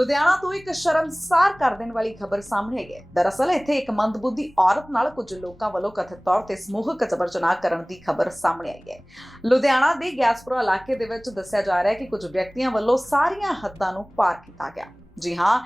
ਲੁਧਿਆਣਾ ਤੋਂ ਇੱਕ ਸ਼ਰਮਸਾਰ ਕਰ ਦੇਣ ਵਾਲੀ ਖਬਰ ਸਾਹਮਣੇ ਆਈ ਹੈ। ਦਰਅਸਲ ਇੱਥੇ ਇੱਕ ਮੰਦਬੁੱਧੀ ਔਰਤ ਨਾਲ ਕੁਝ ਲੋਕਾਂ ਵੱਲੋਂ ਕਥਿਤ ਤੌਰ ਤੇ ਸਮੂਹਕ ਜ਼ਬਰ ਜਨਾਹ ਕਰਨ ਦੀ ਖਬਰ ਸਾਹਮਣੇ ਆਈ ਹੈ। ਲੁਧਿਆਣਾ ਦੇ ਗਿਆਸਪੁਰਾ ਇਲਾਕੇ ਦੇ ਵਿੱਚ ਦੱਸਿਆ ਜਾ ਰਿਹਾ ਹੈ ਕਿ ਕੁਝ ਵਿਅਕਤੀਆਂ ਵੱਲੋਂ ਸਾਰੀਆਂ ਹੱਦਾਂ ਨੂੰ ਪਾਰ ਕੀਤਾ ਗਿਆ। ਜੀ ਹਾਂ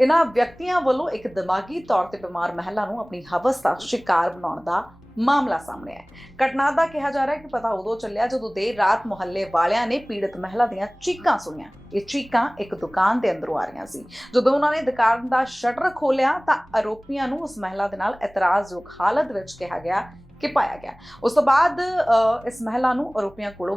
ਇਹਨਾਂ ਵਿਅਕਤੀਆਂ ਵੱਲੋਂ ਇੱਕ ਦਿਮਾਗੀ ਤੌਰ ਤੇ ਬਿਮਾਰ ਮਹਿਲਾ ਨੂੰ ਆਪਣੀ ਹਵਸ ਦਾ ਸ਼ਿਕਾਰ ਬਣਾਉਣ ਦਾ ਮਾਮਲਾ ਸਾਹਮਣੇ ਆਇਆ ਘਟਨਾ ਦਾ ਕਿਹਾ ਜਾ ਰਿਹਾ ਕਿ ਪਤਾ ਉਦੋਂ ਚੱਲਿਆ ਜਦੋਂ ਦੇਰ ਰਾਤ ਮੁਹੱਲੇ ਵਾਲਿਆਂ ਨੇ ਪੀੜਤ ਮਹਿਲਾ ਦੀਆਂ ਚੀਕਾਂ ਸੁਣੀਆਂ। ਇਹ ਚੀਕਾਂ ਇੱਕ ਦੁਕਾਨ ਦੇ ਅੰਦਰੋਂ ਆ ਰਹੀਆਂ ਸੀ। ਜਦੋਂ ਉਹਨਾਂ ਨੇ ਦੁਕਾਨ ਦਾ ਸ਼ਟਰ ਖੋਲ੍ਹਿਆ ਤਾਂ ਆਰੋਪੀਆਂ ਨੂੰ ਉਸ ਮਹਿਲਾ ਦੇ ਨਾਲ ਇਤਰਾਜ਼ਯੋਗ ਹਾਲਤ ਵਿੱਚ ਕਿਹਾ ਗਿਆ ਕਿ ਪਾਇਆ ਗਿਆ। ਉਸ ਤੋਂ ਬਾਅਦ ਅ, ਇਸ ਮਹਿਲਾ ਨੂੰ ਆਰੋਪੀਆਂ ਕੋਲੋਂ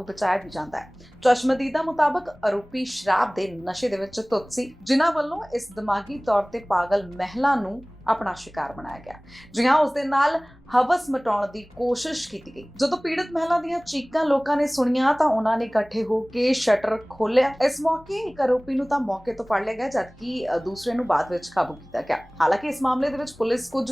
ਬਚਾਇਆ ਵੀ ਜਾਂਦਾ ਹੈ। ਚਸ਼ਮਦੀਦਾ ਮੁਤਾਬਕ ਆਰੋਪੀ ਸ਼ਰਾਬ ਦੇ ਨਸ਼ੇ ਦੇ ਵਿੱਚ ਧੁੱਤ ਸੀ ਜਿਨ੍ਹਾਂ ਵੱਲੋਂ ਇਸ ਦਿਮਾਗੀ ਤੌਰ ਤੇ ਪਾਗਲ ਮਹਿਲਾ ਨੂੰ ਆਪਣਾ ਸ਼ਿਕਾਰ ਬਣਾਇਆ ਗਿਆ। ਜੀ ਹਾਂ ਉਸ ਦੇ ਨਾਲ ਹਵਸ ਮਟਾਉਣ ਦੀ ਕੋਸ਼ਿਸ਼ ਕੀਤੀ ਗਈ। ਜਦੋਂ ਪੀੜਤ ਮਹਿਲਾ ਦੀਆਂ ਚੀਕਾਂ ਲੋਕਾਂ ਨੇ ਸੁਣੀਆਂ ਤਾਂ ਉਹਨਾਂ ਨੇ ਇਕੱਠੇ ਹੋ ਕੇ ਸ਼ਟਰ ਖੋਲ੍ਹਿਆ। ਇਸ ਮੌਕੇ ਇੱਕ ਆਰੋਪੀ ਨੂੰ ਤਾਂ ਮੌਕੇ ਤੋਂ ਫੜ ਲਿਆ ਗਿਆ, ਜਦਕਿ ਦੂਸਰੇ ਨੂੰ ਬਾਅਦ ਵਿੱਚ ਕਾਬੂ ਕੀਤਾ ਗਿਆ। ਹਾਲਾਂਕਿ ਇਸ ਮਾਮਲੇ ਦੇ ਵਿੱਚ ਪੁਲਿਸ ਕੁਝ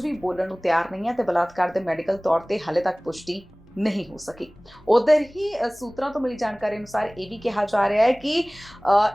ਵੀ ਬੋਲਣ ਨੂੰ ਤਿਆਰ ਨਹੀਂ ਹੈ ਤੇ ਬਲਾਤਕਾਰ ਦੇ ਮੈਡੀਕਲ ਤੌਰ ਤੇ ਹਾਲੇ ਤੱਕ ਪੁਸ਼ਟੀ ਨਹੀਂ ਹੋ ਸਕੀ। ਉਧਰ ਹੀ ਸੂਤਰਾਂ ਤੋਂ ਮਿਲੀ ਜਾਣਕਾਰੀ ਅਨੁਸਾਰ ਇਹ ਵੀ ਕਿਹਾ ਜਾ ਰਿਹਾ ਹੈ ਕਿ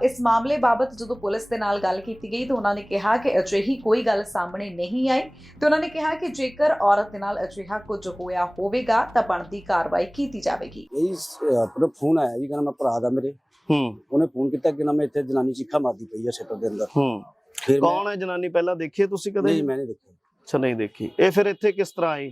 ਇਸ ਮਾਮਲੇ ਬਾਬਤ ਜਦੋਂ ਪੁਲਿਸ ਦੇ ਨਾਲ ਗੱਲ ਕੀਤੀ ਗਈ ਤਾਂ ਉਹਨਾਂ ਨੇ ਕਿਹਾ ਕਿ ਅਜਿਹੀ ਕੋਈ ਗੱਲ ਸਾਹਮਣੇ ਨਹੀਂ ਆਈ ਤੇ ਉਹਨਾਂ ਨੇ ਕਿਹਾ ਕਿ ਜੇਕਰ ਔਰਤ ਦੇ ਨਾਲ ਅਜਿਹਾ ਕੁਝ ਹੋਇਆ ਹੋਵੇਗਾ ਤਾਂ ਬਣਦੀ ਕਾਰਵਾਈ ਕੀਤੀ ਜਾਵੇਗੀ। ਇਹੀ ਆਪਣਾ ਫੋਨ ਆਇਆ ਜੀ ਕਹਿੰਦਾ ਮੈਂ ਭਰਾ ਦਾ ਮੇਰੇ। ਹੂੰ। ਉਹਨੇ ਫੋਨ ਕੀਤਾ ਕਿ ਨਾ ਮੈਂ ਇੱਥੇ ਜਨਾਨੀ ਚੀਖਾ ਮਾਰਦੀ ਪਈ ਆ ਸ਼ਟਰ ਦੇ ਅੰਦਰ। ਹੂੰ। ਫਿਰ ਕੌਣ ਹੈ ਜਨਾਨੀ ਪਹਿਲਾਂ ਦੇਖੀ ਤੁਸੀਂ ਕਦੇ? ਨਹੀਂ ਮੈਂ ਨਹੀਂ ਦੇਖਿਆ ਅੱਛਾ ਨਹੀਂ ਦੇਖੀ। ਇਹ ਫਿਰ ਇੱਥੇ ਕਿਸ ਤਰ੍ਹਾਂ ਆਈ?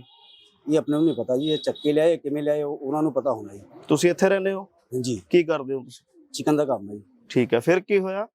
ਇਹ ਆਪਣੇ ਨੂੰ ਨਹੀਂ ਪਤਾ ਜੀ ਇਹ ਚੱਕੇ ਲਿਆਏ ਕਿਵੇਂ ਲਿਆਏ ਉਹ- ਉਹਨਾਂ ਨੂੰ ਪਤਾ ਹੋਣਾ ਜੀ। ਤੁਸੀਂ ਇੱਥੇ ਰਹਿੰਦੇ ਹੋ? ਹਾਂਜੀ। ਕੀ ਕਰਦੇ ਹੋ ਤੁਸੀਂ? ਚਿਕਨ ਦਾ ਕੰਮ ਹੈ ਜੀ। ਠੀਕ ਹੈ ਫਿਰ ਕੀ ਹੋਇਆ?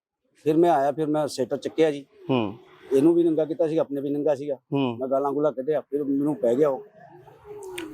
ਫਿਰ ਮੈਂ ਆਇਆ ਫਿਰ ਮੈਂ ਸ਼ਟਰ ਚੱਕਿਆ ਜੀ। ਹੂੰ। ਇਹਨੂੰ ਵੀ ਨੰਗਾ ਕੀਤਾ ਸੀ ਆਪਣੇ ਵੀ ਨੰਗਾ ਸੀਗਾ। ਹੂੰ। ਮੈਂ ਗਾਲਾਂ ਗੁਲਾ ਕੱਢਿਆ ਫਿਰ ਮੈਨੂੰ ਪੈ ਗਿਆ ਉਹ।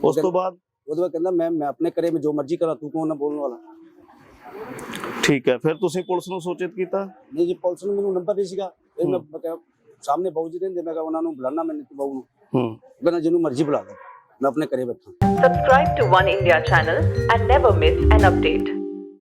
ਉਸ ਤੋਂ ਬਾਅਦ? ਉਹਦੇ ਬਾਅਦ ਕਹਿੰਦਾ ਮੈਂ ਮੈਂ ਆਪਣੇ ਘਰੇ ਮੈਂ ਜੋ ਮਰਜ਼ੀ ਕਰਾਂ ਤੂੰ ਕੌਣ ਨਾ ਬੋਲਣ ਵਾਲਾ? ਠੀਕ ਹੈ ਫਿਰ ਤੁਸੀਂ ਪੁਲਿਸ ਨੂੰ ਸੂਚਿਤ ਕੀਤਾ? ਨਹੀਂ ਜੀ ਪੁਲਿਸ ਨੂੰ ਮੈਨੂੰ ਨੰਬਰ ਨਹੀਂ ਸੀਗਾ। ਫਿਰ ਮੈਂ ਕਿਹਾ ਸਾਹਮਣੇ ਬਾਊ ਜੀ ਰਹਿੰਦੇ ਮੈਂ ਕਿਹਾ ਉਹਨਾਂ ਨੂੰ ਬੁਲਾਣਾ ਮੈਂ ਨੀਤੂ ਬਾਊ ਨੂੰ। ਹੂੰ। ਕਹਿੰਦਾ ਜਿਹਨੂੰ ਮਰਜ਼ੀ ਬੁਲਾ ਲਓ मैं अपने करीब बैठा subscribe to One India channel and never miss an update